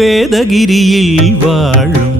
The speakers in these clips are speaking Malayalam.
വേദഗിരിയിൽ വാഴും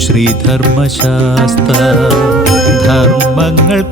ശ്രീധർമ്മശാസ്ത്ര ധർമ്മങ്ങൾക്കധിപനാം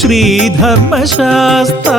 ശ്രീധർമ്മശാസ്ത്ര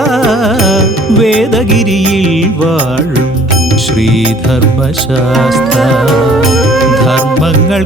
വേദഗിരിയിൽ വാഴും ശ്രീധർമ്മശാസ്ത്ര ധർമ്മങ്ങൾക്കധിപനാം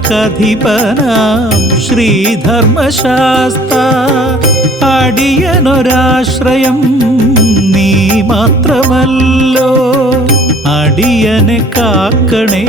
ശ്രീധർമ്മശാസ്ത്ര അടിയനൊരാശ്രയം നീ മാത്രമല്ലോ. അടിയനെ കാക്കണേ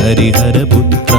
ഹരിഹരപുത്ര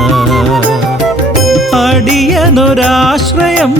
അടിയനൊരാശ്രയം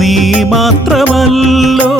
നീ മാത്രമല്ലോ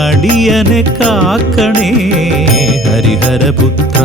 അടിയനെ കാക്കണേ ഹരിഹരപുത്ര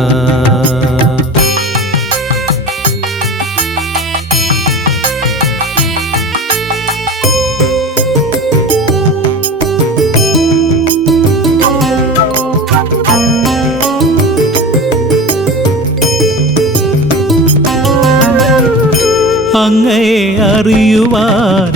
അറിയുവാൻ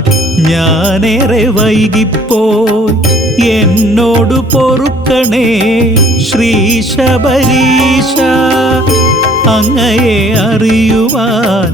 ഞാനേറെ വൈകിപ്പോയി. എന്നോട് പൊറുക്കണേ ശ്രീ ശബരീശ അങ്ങയെ അറിയുവാൻ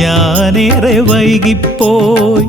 ഞാനേറെ വൈകിപ്പോയി.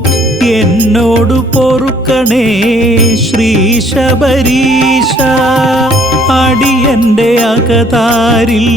എന്നോട് പൊറുക്കണേ ശ്രീ ശബരീശ അടിയന്റെ അകതാരിൽ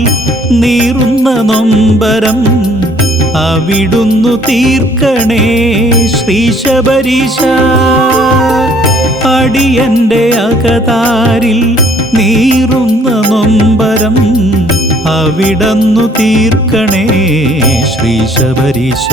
നീറുന്ന നൊമ്പരം അവിടുന്നു തീർക്കണേ ശ്രീ ശബരീശ അടിയന്റെ അകതാരിൽ നീറുന്ന നൊമ്പരം അവിടന്നു തീർക്കണേ ശ്രീ ശബരീശ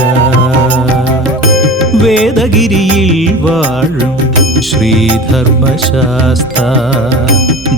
വേദഗിരിയിൽ വാഴും ശ്രീധർമ്മശാസ്ത്ര.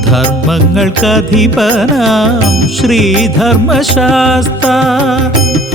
ധർമ്മങ്ങൾക്കധിപനാം ശ്രീധർമ്മശാസ്ത്ര.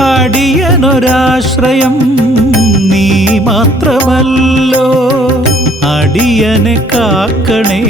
അടിയനൊരാശ്രയം നീ മാത്രമല്ലോ. അടിയനെ കാക്കണേ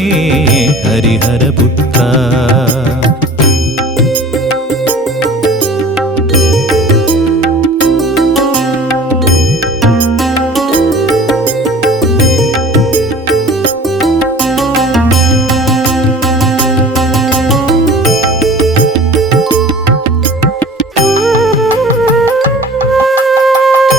ഹരിഹരപുത്ര.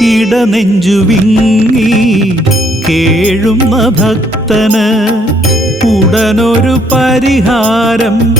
ഇടനെഞ്ചു വിങ്ങി കേഴുന്ന ഭക്തന് ഉടനൊരു പരിഹാരം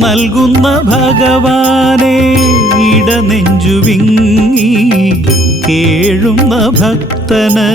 നൽകുന്ന ഭഗവാനെ. ഇടനെഞ്ചുവിങ്ങി കേഴുന്ന ഭക്തന്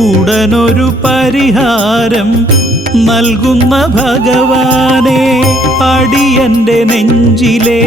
ഉടനൊരു പരിഹാരം നൽകുന്ന ഭഗവാനെ. അടിയന്റെ നെഞ്ചിലെ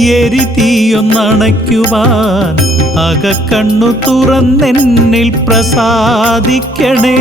എരിതീയൊന്നണയ്ക്കുവാൻ അകക്കണ്ണു തുറന്നെന്നിൽ പ്രസാദിക്കണേ.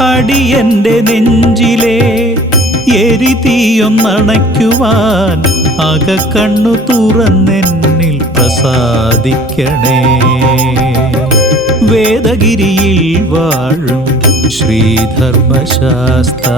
അടിയന്റെ നെഞ്ചിലെ എരിതീയൊന്നണയ്ക്കുവാൻ അകക്കണ്ണു തുറന്നെന്നിൽ പ്രസാദിക്കണേ. വേദഗിരിയിൽ വാഴും ശ്രീധർമ്മശാസ്ത്ര.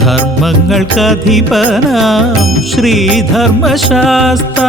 ധർമ്മങ്ങൾക്കധിപനാം ശ്രീധർമ്മശാസ്ത്ര.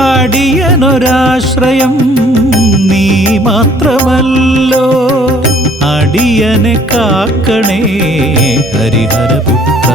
അടിയനൊരാശ്രയം നീ മാത്രമല്ലോ. അടിയനെ കാക്കണേ ഹരിഹരപുത്ര.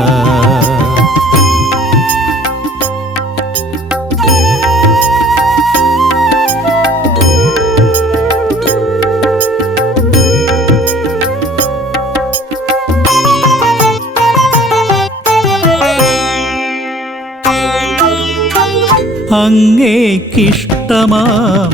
അങ്ങേക്കിഷ്ടമാം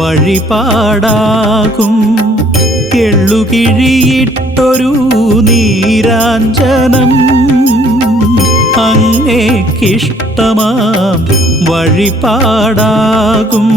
വഴിപാടാകും. എള്ളുകിഴിയിട്ടൊരു നീരാഞ്ജനം. അങ്ങേക്കിഷ്ടമാം വഴിപാടാകും.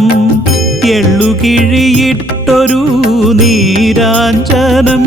എള്ളുകിഴിയിട്ടൊരു നീരാഞ്ജനം.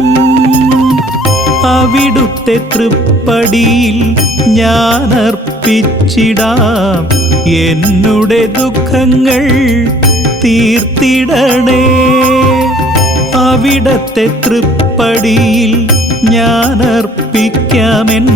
അവിടുത്തെ തൃപ്പടിയിൽ ഞാൻ അർപ്പിച്ചിടാം എന്നുടെ ദുഃഖങ്ങൾ തീർത്തിടണേ അവിടത്തെ തൃപ്പടിയിൽ ഞാൻ അർപ്പിക്കാമെൻ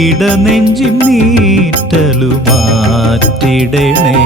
ഇടനെഞ്ചിൻ നീറ്റലു മാറ്റിടണേ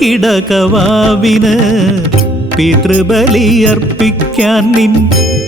കർക്കിടകവാവിന് പിതൃബലിയർപ്പിക്കാൻ നിൻ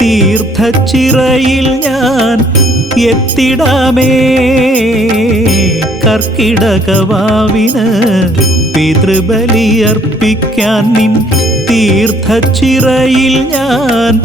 തീർത്ഥച്ചിറയിൽ ഞാൻ എത്തിടാമേ. കർക്കിടകവാവിന് പിതൃബലിയർപ്പിക്കാൻ നിൻ തീർത്ഥച്ചിറയിൽ ഞാൻ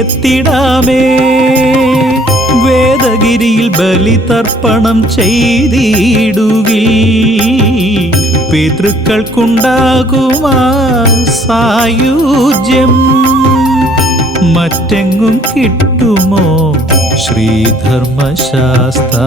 എത്തിടാമേ. വേദഗിരിയിൽ ബലിതർപ്പണം ചെയ്തിടുകിൽ പിതൃക്കൾക്കുണ്ടാകുമാ സായുജ്യം. മറ്റെങ്ങും കിട്ടുമോ ശ്രീധർമ്മശാസ്ത്ര?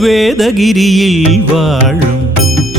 വേദഗിരിയിൽ വാഴും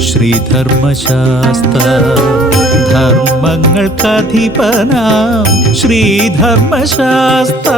ശ്രീധർമ്മശാസ്ത്ര. ധർമ്മങ്ങൾക്കധിപനാം ശ്രീധർമ്മശാസ്ത്ര.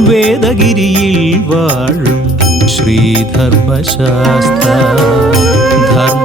വേദഗിരിയിൽ വാഴും ശ്രീധർമ്മശാസ്ത്ര.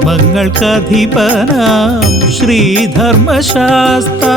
ധർമ്മങ്ങൾക്കധിപനാം ശ്രീധർമ്മശാസ്ത്ര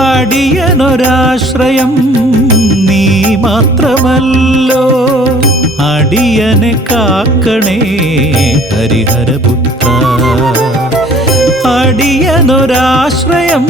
അടിയനൊരാശ്രയം നീ മാത്രമല്ലോ. അടിയനെ കാക്കണേ ഹരിഹരപുത്ര. അടിയനൊരാശ്രയം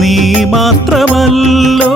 നീ മാത്രമല്ലോ.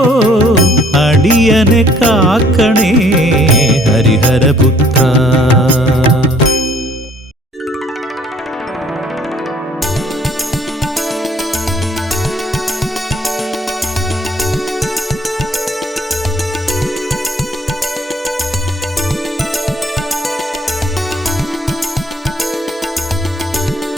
അടിയനെ കാക്കണേ ഹരിഹരപുത്ര.